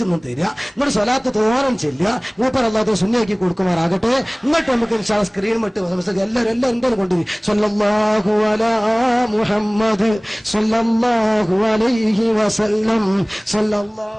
കുറച്ചൊന്നും തരിക എന്നിട്ട് സ്വലാത്ത് തോരം ചെല്ലുക മൂപ്പർ അല്ലാത്ത സുന്നിയാക്കി കൊടുക്കുമാറാകട്ടെ എന്നിട്ട് നമുക്ക് ഇൻഷാ അല്ലാ സ്ക്രീൻ വിട്ട് സംസാരിക്കാം എല്ലാവരും എല്ലാവരും എന്തായാലും കൊണ്ടുവരും സല്ലല്ലാഹു അലാ മുഹമ്മദ് സല്ലല്ലാഹു അലൈഹി വസല്ലം സല്ലല്ലാഹു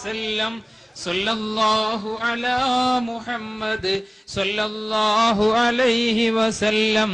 وسلم صلى الله على محمد صلى الله عليه وسلم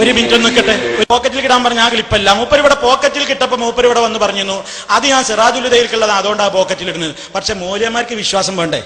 ഒരു മിനിറ്റ് ഒന്ന് നിൽക്കട്ടെ. പോക്കറ്റിൽ കിടാൻ പറഞ്ഞ ആ ക്ലിപ്പല്ല മൂപ്പർ ഇവിടെ പോക്കറ്റിൽ കിട്ടപ്പോ മൂപ്പർ ഇവിടെ വന്ന് പറഞ്ഞിരുന്നു. അത് ഞാൻ സിറാജുലുദയിൽക്കുള്ളത് അതുകൊണ്ടാണ് പോക്കറ്റിൽ ഇടുന്നത്. പക്ഷെ മൂല്യന്മാർക്ക് വിശ്വാസം വേണ്ടേ?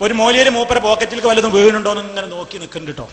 ഒരു മൂല്യര് മൂപ്പരെ പോക്കറ്റിൽ വല്ലതും വീണുണ്ടോ എന്ന് ഇങ്ങനെ നോക്കി നിൽക്കുന്നുണ്ട് കേട്ടോ.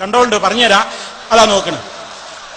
കണ്ടോണ്ട് പറഞ്ഞുതരാ. അതാ നോക്കണേ.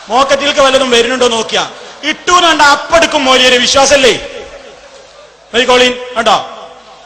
പോക്കറ്റിലേക്ക് വല്ലതും വരുന്നുണ്ടോ നോക്കിയാ. ഇട്ടു കണ്ട അപ്പെടുക്കും മോലിയൊരു വിശ്വാസല്ലേ? നോക്കിക്കോളീൻ കണ്ടോ?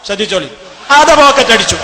ശ്രദ്ധിച്ചോളി. അത പോക്കറ്റ് അടിച്ചു.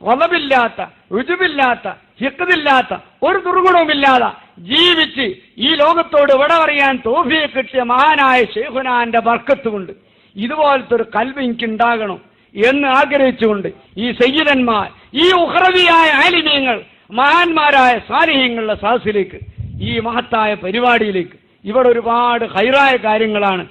വളവില്ലാത്ത രുചുവില്ലാത്ത ഹിക്കതില്ലാത്ത ഒരു ദുർഗുണവുമില്ലാതെ ജീവിച്ച് ഈ ലോകത്തോട് വിട പറയാൻ തോഫിയെ കിട്ടിയ മഹാനായ ഷെയ്ഖുനാന്റെ വർക്കത്തുകൊണ്ട് ഇതുപോലത്തെ ഒരു കൽവ് എനിക്കുണ്ടാകണം എന്ന് ആഗ്രഹിച്ചുകൊണ്ട് ഈ സയ്യിദന്മാർ ഈ ഉഹ്രവിയായ ആലിമീങ്ങൾ മഹാന്മാരായ സാലിഹ്യങ്ങളുടെ സാഹസിലേക്ക് ഈ മഹത്തായ പരിപാടിയിലേക്ക്. ഇവിടെ ഒരുപാട് ഹൈറായ കാര്യങ്ങളാണ്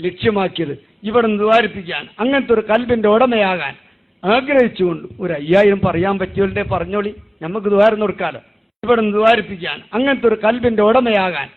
ലക്ഷ്യമാക്കിയത്. ഇവിടെ ദ്വാരിപ്പിക്കാൻ അങ്ങനത്തെ ഒരു കൽബിന്റെ ഉടമയാകാൻ ആഗ്രഹിച്ചുകൊണ്ട് ഒരു അയ്യായിരം പറയാൻ പറ്റിയവരുടെ പറഞ്ഞോളി നമുക്ക് ദ്വാരം കൊടുക്കാലോ ഇവിടെ ദ്വാരിപ്പിക്കാൻ അങ്ങനത്തെ ഒരു കൽബിന്റെ ഉടമയാകാൻ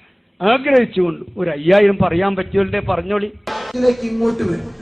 ആഗ്രഹിച്ചുകൊണ്ട് ഒരു അയ്യായിരം പറയാൻ പറ്റിയവരുടെ പറഞ്ഞോളി. ഇങ്ങോട്ട് വരും.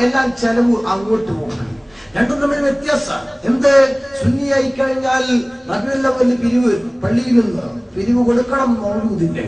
എല്ലാം ചെലവ് അങ്ങോട്ട് പോകും രണ്ടും തമ്മിൽ വ്യത്യാസമാണ് എന്ത്? സുന്നിയായി കഴിഞ്ഞാൽ നബിയുള്ള വലിയ പിരിവ് പള്ളിയിൽ നിന്ന് പിരിവ് കൊടുക്കണം മൗലൂദിന്റെ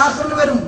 ആസറിന് വരും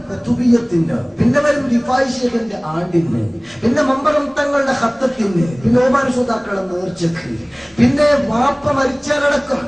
പിന്നെ വരും ദിഫായിഷേഖന്റെ ഷേഖിന്റെ ആണ്ടിന്. പിന്നെ മമ്പറം തങ്ങളുടെ ഹത്തത്തിന് പിന്നെ ഓമാൻ ശ്രോതാക്കളുടെ നേർച്ചക്ക്. പിന്നെ വാപ്പ മരിച്ചാലടക്കം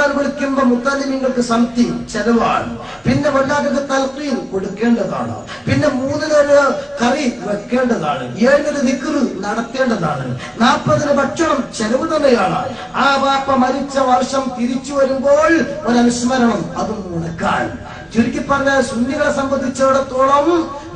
ഖുർആൻ വിളിക്കുമ്പോ മുത്താലിമീങ്ങൾക്ക് സംതിങ് ചെലവാണ്. പിന്നെ വല്ലാതെ തൽക്കീൻ കൊടുക്കേണ്ടതാണ്. പിന്നെ മൂന്നിനൊരു കറി വെക്കേണ്ടതാണ്. ഏഴിനൊരു നിക്കറ് നടത്തേണ്ടതാണ്. നാൽപ്പതിന് ഭക്ഷണം ചെലവ് തന്നെയാണ്. ആ വാപ്പ മരിച്ച വർഷം തിരിച്ചു വരുമ്പോൾ ഒരനുസ്മരണം അത് മുടക്കാൻ. ചുരുക്കി പറഞ്ഞ സുന്നികളെ സംബന്ധിച്ചിടത്തോളം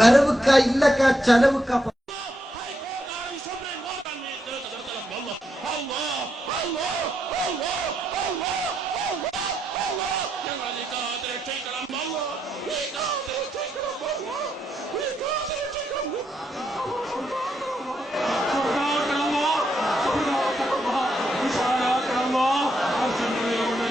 വരവുക്ക ഇല്ലക്ക ചെലവുക്ക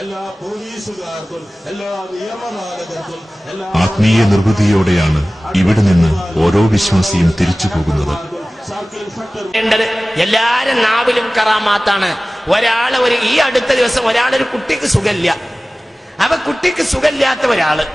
എല്ലാ പോലീസുകാർക്കും എല്ലാ നിയമപാലകർക്കും എല്ലാ ആത്മീയ നിർവൃതിയോടെയാണ് ഇവിടെ നിന്ന് ഓരോ വിശ്വാസിയും തിരിച്ചു പോകുന്നത്. എല്ലാരും നാവിലും കറാമാത്താണ്. ഒരാളെ ഒരു ഈ അടുത്ത ദിവസം ഒരാളൊരു കുട്ടിക്ക് സുഖമില്ല. അപ്പൊ കുട്ടിക്ക് സുഖമില്ലാത്ത ഒരാൾ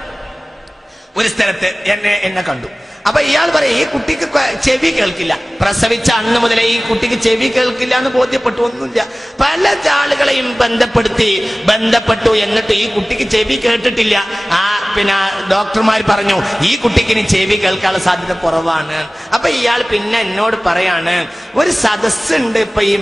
ഒരു സ്ഥലത്ത് എന്നെ എന്നെ കണ്ടു. അപ്പൊ ഇയാൾ പറയും ഈ കുട്ടിക്ക് ചെവി കേൾക്കില്ല. പ്രസവിച്ച അന്ന് മുതലേ ഈ കുട്ടിക്ക് ചെവി കേൾക്കില്ല എന്ന് ബോധ്യപ്പെട്ടു ഒന്നുമില്ല. പല ആളുകളെയും ബന്ധപ്പെടുത്തി ബന്ധപ്പെട്ടു എന്നിട്ട് ഈ കുട്ടിക്ക് ചെവി കേട്ടിട്ടില്ല. ആ പിന്നെ ഡോക്ടർമാർ പറഞ്ഞു ഈ കുട്ടിക്ക് ഇനി ചെവി കേൾക്കാനുള്ള സാധ്യത കുറവാണ്. അപ്പൊ ഇയാൾ പിന്നെ എന്നോട് പറയാണ് ഒരു സദസ് ഉണ്ട് ഇപ്പൊ ഈ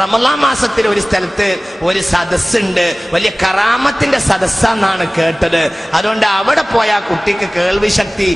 റമലാ മാസത്തിൽ ഒരു സ്ഥലത്ത് ഒരു സദസ് ഉണ്ട് വലിയ കറാമത്തിന്റെ സദസ്സാന്നാണ് കേട്ടത്. അതുകൊണ്ട് അവിടെ പോയ ആ കുട്ടിക്ക് കേൾവി ശക്തി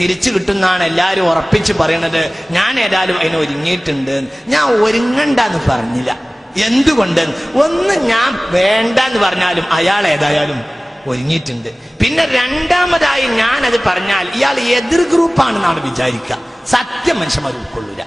തിരിച്ചു കിട്ടുന്നാണ് എല്ലാവരും ഉറപ്പിച്ച് പറയണത്. ഞാൻ ഏതായാലും അതിന് ഒരുങ്ങിയിട്ടുണ്ട്. ഞാൻ ഒരുങ്ങണ്ടെന്ന് പറഞ്ഞില്ല. എന്തുകൊണ്ട്? ഒന്ന് ഞാൻ വേണ്ട എന്ന് പറഞ്ഞാലും അയാൾ ഏതായാലും ഒരുങ്ങിയിട്ടുണ്ട്. പിന്നെ രണ്ടാമതായി ഞാൻ അത് പറഞ്ഞാൽ ഇയാൾ എതിർ ഗ്രൂപ്പാണെന്നാണ് വിചാരിക്കുക. സത്യം മനുഷ്യന്മാർ ഉൾക്കൊള്ളൂല.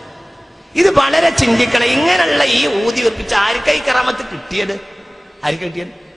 ഇത് വളരെ ചിന്തിക്കണം. ഇങ്ങനെയുള്ള ഈ ഊതി വെപ്പിച്ച് ആർക്കൈ കറാമത്ത് കിട്ടിയത്? ആർക്ക് കിട്ടിയത്?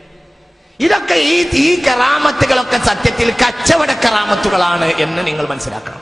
ഇതൊക്കെ ഈ ഈ കറാമത്തുകളൊക്കെ സത്യത്തിൽ കച്ചവട കറാമത്തുകളാണ് എന്ന് നിങ്ങൾ മനസ്സിലാക്കണം.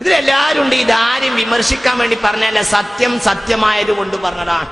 ഇതിലെല്ലാവരും ഉണ്ട് ഇതാരും വിമർശിക്കാൻ വേണ്ടി പറഞ്ഞല്ല സത്യം സത്യമായത് കൊണ്ട് പറഞ്ഞതാണ്.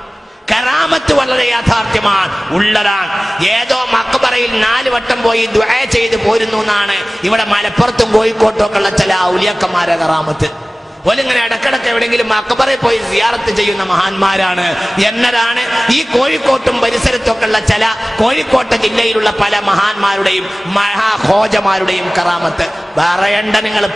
കറാമത്ത് വളരെ യാഥാർത്ഥ്യമാണ് ഉള്ളതാണ്. ഏതോ മക്കബറയിൽ നാല് വട്ടം പോയി ദ്വയ ചെയ്ത് പോരുന്നു എന്നാണ് ഇവിടെ മലപ്പുറത്തും കോഴിക്കോട്ടും ഒക്കെ ഉള്ള ചില ഔലിയക്കന്മാരെ കറാമത്ത് ഓലിങ്ങനെ ഇടക്കിടക്ക് എവിടെയെങ്കിലും അക്ബറെ പോയി സിയാറത്ത് ചെയ്യുന്ന മഹാന്മാരാണ്. എന്നതാണ് ഈ കോഴിക്കോട്ടും പരിസരത്തൊക്കെ ഉള്ള ചില കോഴിക്കോട്ടെ ജില്ലയിലുള്ള പല മഹാന്മാരുടെയും മഹാഹോജമാരുടെയും കറാമത്ത്. പറയണ്ട നിങ്ങൾ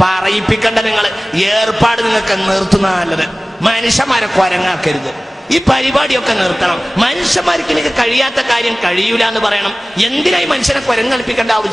പറയിപ്പിക്കണ്ട നിങ്ങൾ. ഏർപ്പാട് നിങ്ങൾക്ക് നിർത്തുന്ന നല്ലത്. മനുഷ്യന്മാരെ കൊരങ്ങാക്കരുത് ഈ പരിപാടിയൊക്കെ നിർത്തണം. മനുഷ്യന്മാർക്ക് എനിക്ക് കഴിയാത്ത കാര്യം കഴിയൂല എന്ന് പറയണം. എന്തിനായി മനുഷ്യനെ കുരങ്ങൽപ്പിക്കേണ്ട ആവശ്യം?